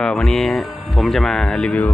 ก็วันนี้ผมจะมารีวิว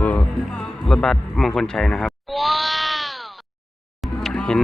รถบัสมงคลชัยนะครับ เห็น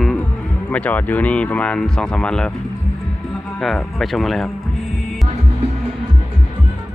มาจอดอยู่นี่ประมาณสองสามวันแล้ว ก็ไปชมกันเลยครับ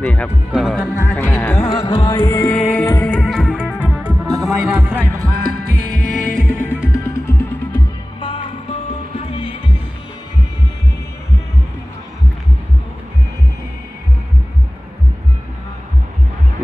นี่ครับก็ข้างหน้า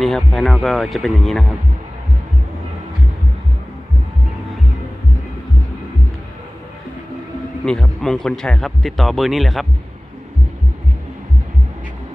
นี่ครับภายนอกก็จะเป็นอย่างนี้นะครับ นี่ครับมงคลชัยครับ ติดต่อเบอร์นี้เลยครับ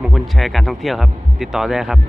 มงคลชัยการท่องเที่ยวครับ ติดต่อได้ครับ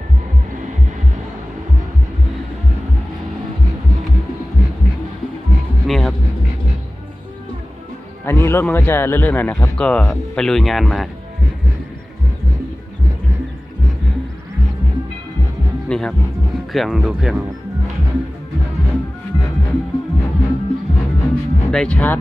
นี่ครับ อันนี้รถมันก็จะเลื่อนๆหน่อยนะครับ ก็ไปลุยงานมา นี่ครับ เครื่องดูเครื่องครับ ได้ชาร์จ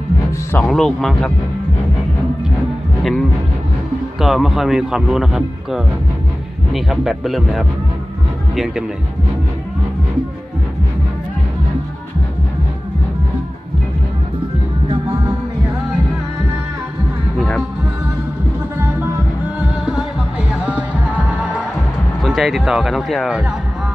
สองลูกมั้งครับ เห็นก็ไม่ค่อยมีความรู้นะครับ ก็นี่ครับแบตเบิ่มเลยครับเรียงเต็มเลย ใจติดต่อการท่องเที่ยว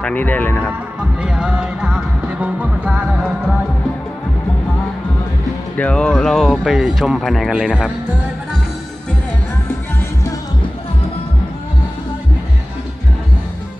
ทางนี้ได้เลยนะครับ เดี๋ยวเราไปชมภายในกันเลยนะครับ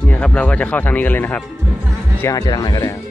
นี่ครับเราก็จะเข้าทางนี้กันเลยนะครับ เสียงอาจจะดังหน่อยก็ได้ครับ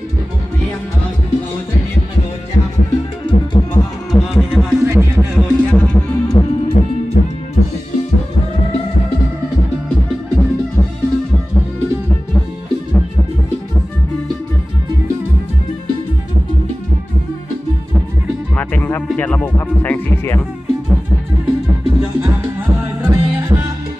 มาเต็มครับจัดระบบครับแสงสีเสียง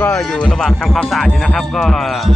ก็อยู่ระหว่างทำความสะอาดอยู่นะครับ ก็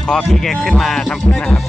ขอพี่แกขึ้นมาทำคลิปนะครับ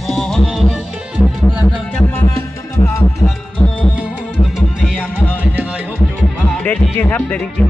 เด็ดจริงๆครับ เด็ดจริง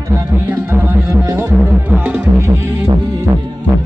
ๆ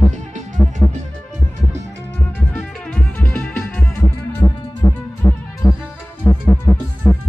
Thank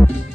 you.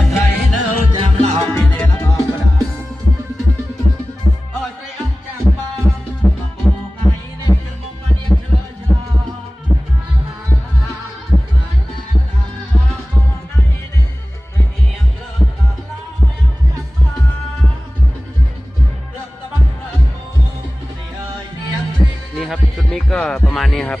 ก็ประมาณนี้ครับ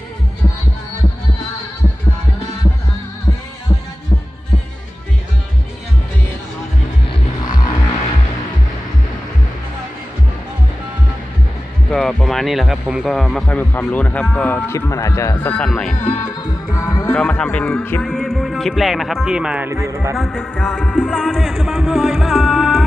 ก็ประมาณนี้แหละครับ ผมก็ไม่ค่อยมีความรู้นะครับ ก็คลิปมันอาจจะสั้นๆหน่อย ก็มาทำเป็นคลิปคลิปแรกนะครับที่มารีวิวรถบัส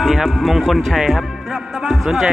นี่ครับมงคลชัยครับ สนใจ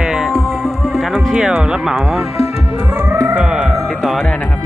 การท่องเที่ยวรับเหมา ก็ติดต่อได้นะครับ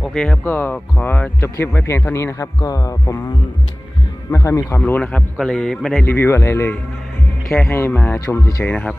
โอเคครับก็ขอจบคลิปไว้เพียงเท่านี้นะครับ ก็ผมไม่ค่อยมีความรู้นะครับ ก็เลยไม่ได้รีวิวอะไรเลย แค่ให้มาชมเฉยๆนะครับ